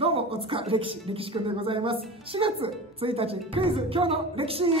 どうも、おつか歴史、歴史くんでございます。4月1日、クイズ、今日の歴史ま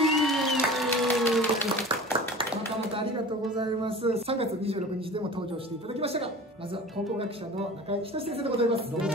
たまたありがとうございます。3月26日でも登場していただきましたが、まずは考古学者の中井仁先生でございます。どうも、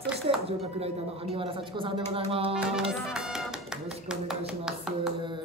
そして、上達ライターの萩原幸子さんでございます。よろしくお願いします。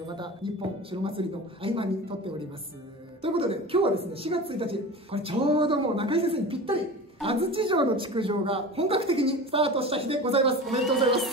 また、日本城祭りの合間に撮っております。ということで、今日はですね、4月1日、これちょうどもう中井先生にぴったり、安土城の築城が本格的にスタートした日でございます。おめでとうございます。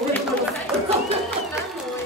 おめでとうございま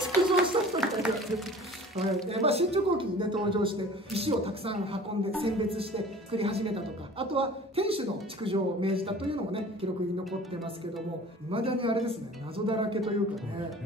す。築城した人みたいな。はいえーまあ、新宿後期にね登場して石をたくさん運んで選別して作り始めたとかあとは天守の築城を命じたというのもね記録に残ってますけどもいまだにあれですね謎だらけというかね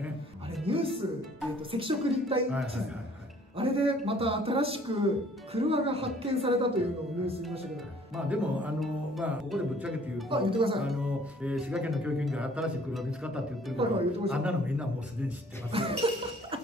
ねあれニュース、えーと赤色立体地図、はいはいはいはいあれでまた新しく車が発見されたというのをニュース見ましたけど。まあでもあのまあここでぶっちゃけて言うとあ言ってください。あの、えー滋賀県の教育委員会新しい車が見つかったって言ってるけどあんなのみんなもうすでに知ってます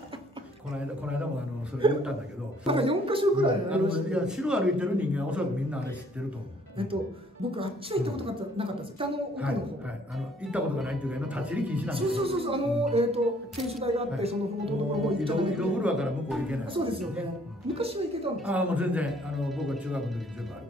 この間この間もあのそれ言ったんだけど。なんか4箇所ぐらいあのいや城歩いてる人間はおそらくみんなあれ知ってると思う。えっと僕あっちは行ったことがなかったです北の奥のはい、方、はい、あの行ったことがないっていうか立ち入り禁止なんですそうそうそうそう。あのえっ、と天守台があって、はい。その麓のところも行っちゃダメで動フロアから向こう行けない。そうですよね。昔は行けたんですああもう全然あの僕は中学の時に全部歩き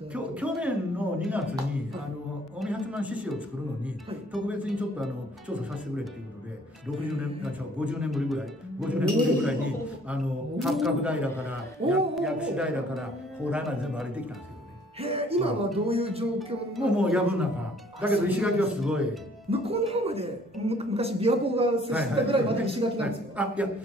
ましたからきょ去年の2月にあの近江八幡獅子を作るのに、はい。特別にちょっとあの調査させてくれっていうことで60年あ違う50年ぶりぐらい50年ぶりぐらいにあの八角平から薬師平から蓬莱まで全部歩いてきたんですよね。へえ今はどういう状況？もうもう藪の中。だけど石垣はすごい。向こうの方までむ昔琵琶湖が進んだぐらいまで石垣なんですよ、はいはい。あいや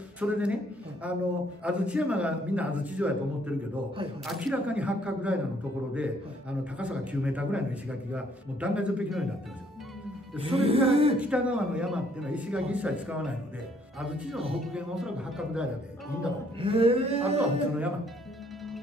それでね、あの安土山がみんな安土城やと思ってるけど、はいはい。明らかに八角平のところで、あの高さが9メーターぐらいの石垣がもう断崖絶壁のようになってるんですよ。でそれから北側の山っていうのは石垣一切使わないので安土城の北限はおそらく八角平でいいんだろう。あとは普通の山。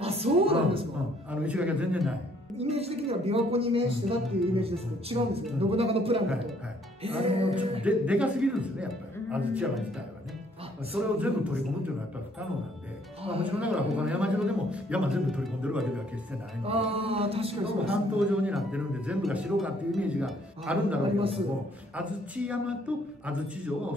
あそうなんですか、うんうん。あの石垣は全然ない。イメージ的には琵琶湖に面してたっていうイメージですけど違うんですね、信長のプランはいだと、はい、へー。あのちょっとででかすぎるんですねやっぱり。うん。安土山自体はね。あそれを全部取り込むっていうのはやっぱり不可能なんで、はい。まあ、もちろんながら他の山城でも山全部取り込んでるわけでは決してないのああ確かにそう半島状になってるんで全部が白かっていうイメージがあるんだろうけども安土山と安土城はお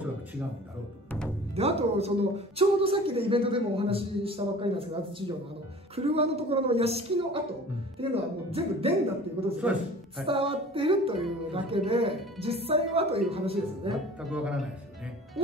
そらく違うんだろうと。であとそのちょうどさっきでイベントでもお話ししたばっかりなんですけど安土城のあの車のところの屋敷の跡うんっていうのはもう全部伝だっていうことですよねそうです。はい。伝わっているというだけで実際はという話ですよね。全くわからないですよね。大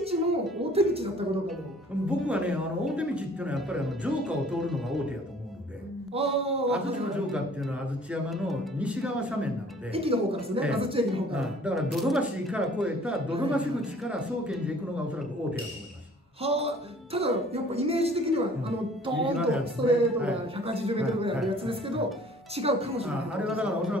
手道も大手道だったことかも。僕はねあの大手道っていうのはやっぱりあの城下を通るのが大手やと思うのでああ安土の城下っていうのは安土山の西側斜面なので駅の方からですね、ええ。安土駅の方から、うんだから土戸橋から越えた土戸橋口から宗建寺へ行くのがおそらく大手やと思います。はあ。ただやっぱイメージ的には、ん。あのドーンとストレートが180メートルぐらいあるやつですけど、違うかもしれない。ああれはだからおそら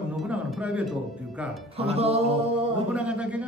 く信長のプライベートっていうか信長だけが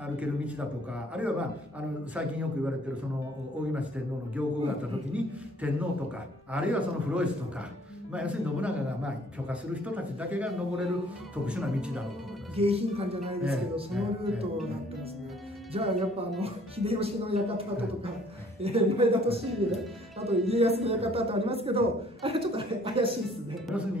歩ける道だとかあるいは、まあ、あの最近よく言われてるその大井町天皇の行幸があった時に天皇とかあるいはそのフロイスとか、まあ、要するに信長がまあ許可する人たちだけが登れる特殊な道だろうと思います。迎賓館じゃないですけど、ええ。そのルートだったんですね、じゃあやっぱあの秀吉の館跡とか、えー前田利家あと家康の館とありますけどあれちょっと怪しいですね。要するに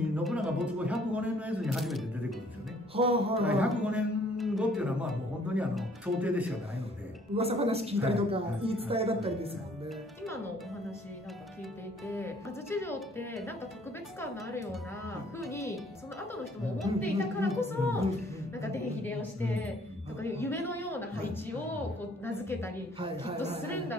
信長没後105年のやつに初めて出てくるんですよね。はあはあ、はあ、105年後っていうのはまあもう本当にあの想定でしかないので。噂話聞いたりとか、はい言い伝えだったりですもんね、今のお話なんか聞いていて安土城ってなんか特別感のあるような風にその後の人も思っていたからこそなんか電気電をしてとかいう夢のような配置をこう名付けたりはいきっとするんだ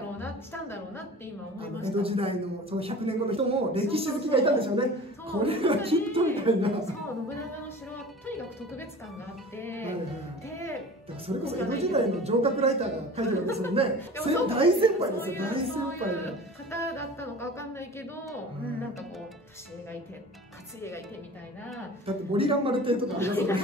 ろうなしたんだろうなって今思いました。江戸時代のその100年後の人も歴史好きがいたんでしょうね。これはきっとみたいな。そう信長の城はとにかく特別感があって、はいはい。でだからそれこそ江戸時代の城郭ライターが書いてるわけですもんね。そう大先輩ですよ。大先輩方だったのかわかんないけど、うんうん、なんかこう私がいて勝家がいてみたいな。だって森蘭丸亭とかありますよね。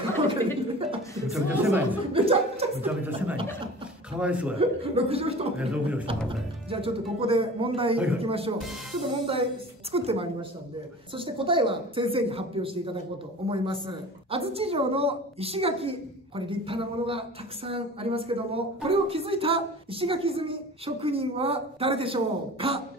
めちゃめちゃ狭いんですよめちゃめちゃめちゃ狭いんですかわいそうや六畳一間え独自の人ばっかりじゃあちょっとここで問題いきましょう、ちょっと問題作ってまいりましたんでそして答えは先生に発表していただこうと思います。安土城の石垣これ立派なものがたくさんありますけどもこれを築いた石垣積み職人は誰でしょうか？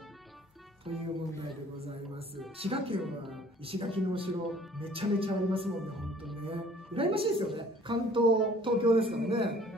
という問題でございます。滋賀県は石垣のお城めちゃめちゃありますもんね本当にね。羨ましいですよね。関東東京ですからね。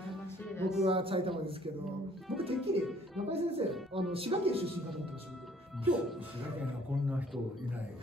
羨ましいです。僕は埼玉ですけど。僕てっきり中井先生あの滋賀県出身かと思ってましたけど今日。滋賀県はこんな人いない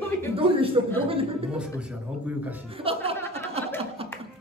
どういう？どういう人？どういう？もう少しあの奥ゆかしい。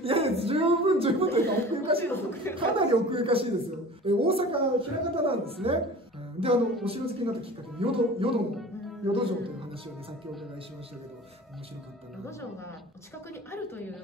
いやいや十分十分というか奥ゆかしいですかなり奥ゆかしいですよ。え大阪枚方なんですね。うんであのお城好きになったきっかけ淀淀の淀城という話をねさっきお伺いしましたけど面白かったな。淀城が近くにあるという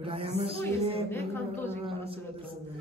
羨ましいすごいですよね関東人からすると。ですね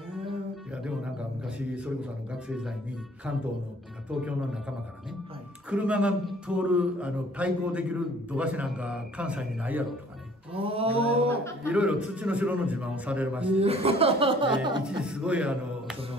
いやでもなんか昔それこそあの学生時代に関東の東京の仲間からねはい。車が通るあの対抗できる土橋なんか関西にないやろとかね。あいろいろ土の城の自慢をされまして、えー一時すごいあのその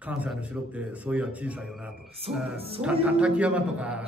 関西の城ってそういや小さいよなと。そうあーそういう。たた滝山とか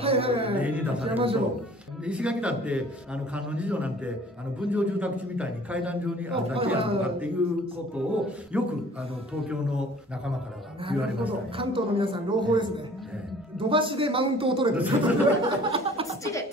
例に出されると。で石垣だってあの観音寺城なんてあの分譲住宅地みたいに階段上にあるだけやとかっていうことをよくあの東京の仲間からはな言われましたね。関東の皆さん朗報ですね。え土橋でマウントを取れた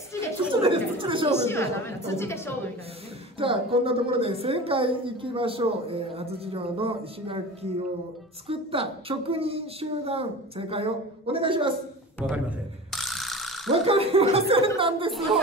土で勝負みたいな土で勝負土で勝負みたいなねじゃあこんなところで正解いきましょう、えー、安土城の石垣を作った職人集団正解をお願いします。えわかりません。わかりませんなんですよ。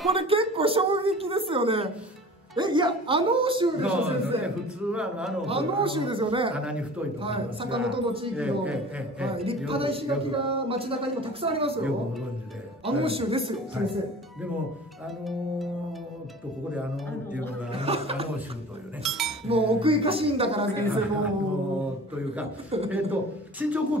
これ結構衝撃ですよねえいやあの州でしょ先生。普通はあのあの州ですよね。鼻に太いとはい、坂本の地域の、ええはい、立派な石垣が街中にもたくさんありますよ。よくご存知で。あの州ですよ、はい。先生。でもあのー、とここであのーっていうのが あの州というね。もう奥ゆかしいんだから先生あもというかえっ、と新朝後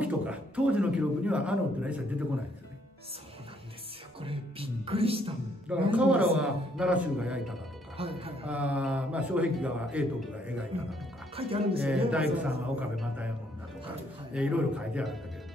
期とか当時の記録にはあのってのは一切出てこないんですよね。そうなんですよ。これびっくりしただから河原は奈良州が焼いただと。か、はいはいあーまあ障壁画は永徳が描いただとか、書いてあるんですよね、えー大工さんは岡部又右衛門だとか、はいはいえーいろいろ書いてあるんだけれども。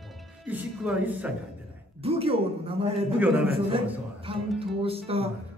石工は一切書いてない。奉行の名前だ奉行の名前。ですよね担当した、うん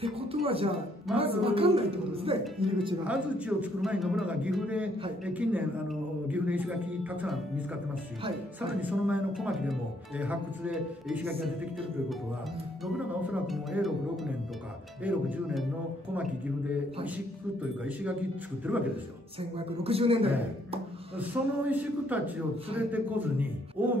ってことはじゃあまず分かんないってことですね。入り口が。安土を作る前に信長は岐阜で、はい。え近年あの岐阜で石垣たくさん見つかってますし、はい。さらにその前の小牧でも、えー発掘で石垣が出てきてるということは、信長はおそらくもう永禄6年とか永禄10年の小牧岐阜ではい。石工というか石垣作ってるわけですよ。1560年代、ええ。その石工たちを連れてこずに近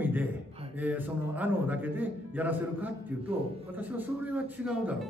江で、はいえーその阿能だけでやらせるかっていうと私はそれは違うだろ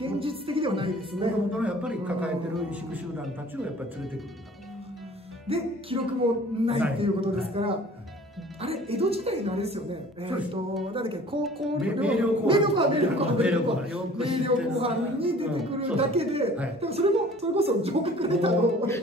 う。現実的ではないですね。もともとのやっぱり抱えてる石工集団たちをやっぱり連れてくるんだ。で記録もないっていうことですから、はいあれ江戸時代のあれですよね。えそうです。ー、となんだっけ高校明明瞭公明瞭公明瞭公明瞭公明明瞭公藩に出てくるだけで、はい。でもそれもそれこそ上角レターの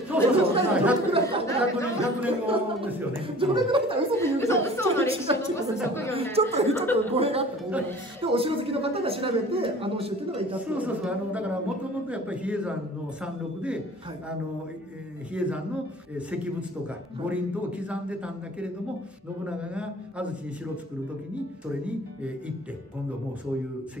そう。そうそう、江戸時代の上角レター100年、100年後ですよね。上角レター嘘く言うけど嘘嘘の歴史を残す。職業みたいなちょっとちょっと語弊があったねでお城好きの方が調べてあの州っていうのがいたそうそうそう、あの、だから、もやっぱり比叡山の山麓で、はいあの、えー比叡山のえー石仏とか五輪等を刻んでたんだけれども、信長が安土に城を作る時に、それに、えー行って、今度もうそういう石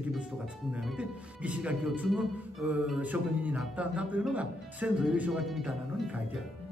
仏とか作るのやめて、石垣を積む職人になったんだというのが、先祖優勝書きみたいなのに書いてある。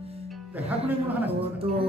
だから100年後の話ですから。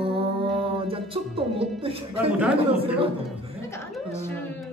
とじゃあちょっと持ってきてあもうだいぶ持ってると思うんですよね。なんかあの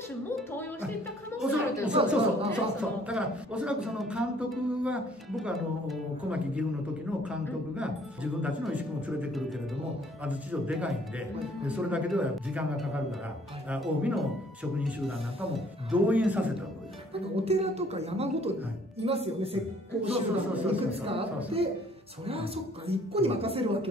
州をあの州も登用していた可能性があるというくそうそうそう。ことそう。そう。だからおそらくその監督は僕はあの小牧岐阜の時の監督が自分たちの石工を連れてくるけれども安土城でかいんででそれだけでは時間がかかるからあ近江の職人集団なんかも動員させたわけですなんかお寺とか山ごとにいますよね、石膏集団が。いくつかあってそりゃそっか一個に任せるわけ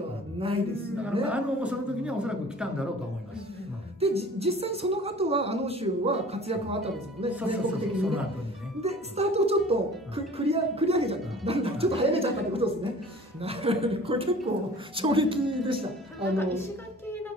はないですよね。だからあのその時にはおそらく来たんだろうと思います、でじ実際その後はあの州は活躍はあったんですもんね。全国的にね。でスタートをちょっとく繰り上繰り上げちゃった。なんだちょっと早めちゃったってことですね。なこれ結構衝撃でした。あのなんか石垣だ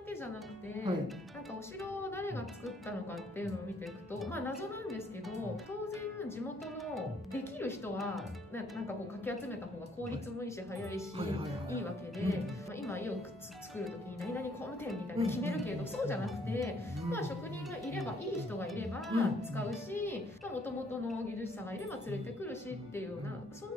けじゃなくて、はいなんかお城を誰が作ったのかっていうのを見ていくとまあ謎なんですけど当然地元のできる人はななんかこうかき集めた方が効率もいいし早いし、はいはいわけで、まあ、今家をつ作る時に何々工務店みたいなの決めるけど、そうじゃなくて、まあ、職人がいればいい人がいればうん。使うしもともとの技術者がいれば連れてくるしっていうようなそんな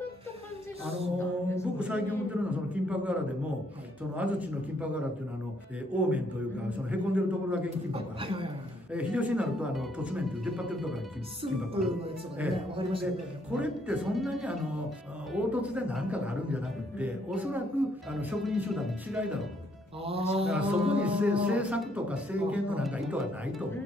感じがあのー僕最近思ってるのはその金箔柄でも、はい。その安土の金箔柄っていうのはあの、えー、凹面というかそのへこんでるところだけに金箔がある、はいはいはいえー秀吉になるとあの凸面っていう出っ張ってるところが金金箔。ええ。わかりました。ねでこれってそんなにあのあ凹凸で何かがあるんじゃなくておそらくあの職人集団の違いだろうだからそこにせー制作とか政権のなんか意図はないと思うん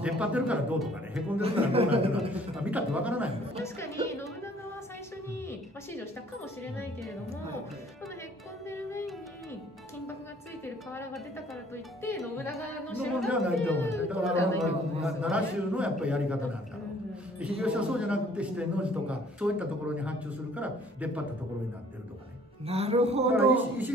です。出っ張ってるからどうとかねへこんでるからどうなんていうのはま あ見たってわからないもん。確かに信長は最初に、まあ、指示をしたかもしれないけれども、はいこのへっこんでる面に金箔がついてる瓦が出たからといって信長のそ城うではないうんですよ。だからあではないと思うんです。よの奈良州のやっぱりやり方なんだろう。秀吉はそうじゃなくて四天王寺とかそういったところに発注するから出っ張ったところになってるとかねなるほど。石石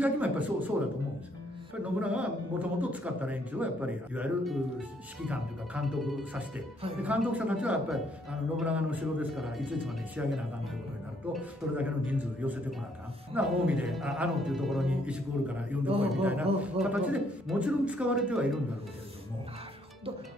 垣もやっぱりそうそうだと思うんですよ。やっぱり信長はもともと使った連中はやっぱりいわゆるう指揮官というか監督させて、はい。で監督者たちはやっぱりあの信長の城ですからいついつまでに仕上げなあかんということになるとそれだけの人数寄せてこなあかん。だから近江でああのっていうところに石工おるから呼んでこいみたいな形でもちろん使われてはいるんだろうけれども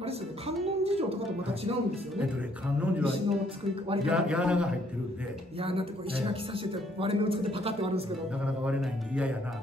あれですよね観音寺城とかとまた違うんですよね。えっとね観音寺は石の作り割りや方矢穴が入ってるんで。いやなんてこう石垣刺してて割れ目をつけてパカって割るんですけど。なかなか割れないんで嫌やな。って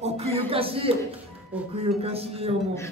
奥ゆかしい奥ゆかしいよもう。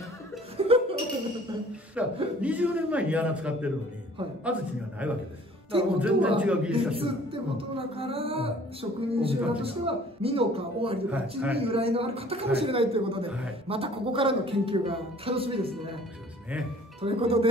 だから20年前に矢穴使ってるのにはい。安土にはないわけですだからもう全然違う技術者別ってことだから、職人集団としては美濃か尾張どっちに由来のある方かもしれないということで、はい。またここからの研究が楽しみですね。そうですね。ということで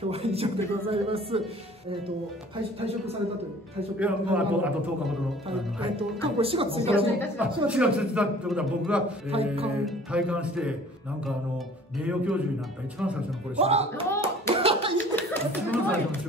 今日は以上でございます。えっ、と退退職されたという退職いやもうあとあと10日ほどのあのはい、えっ、と過去4月1これはもう日あ4月1日。だってことは僕が、え体ー感。体感してなんかあの名誉教授になった一番最初のこれあおおめでとうございます。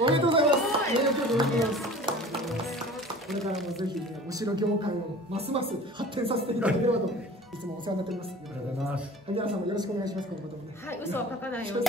おめでとうございます。これからもぜひねお城業界をますます発展させていた。だければといつもお世話になっております。ありがとうございます萩原さんもよろしくお願い。します。このこともね。はい、嘘は書かない。ように。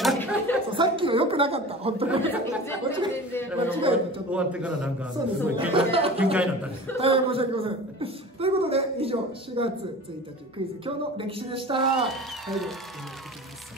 そうさっきの良くなかった本当に。全然全然間違えたちょっと終わってからなんかそうですすごい。限界限界だったんです大変申し訳ござい。ません。とい。うことで、以上、4月1日クイズ、今日の歴史でした。はい、では、えーい。ます。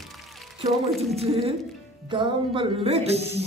今日も一日、頑張る歴史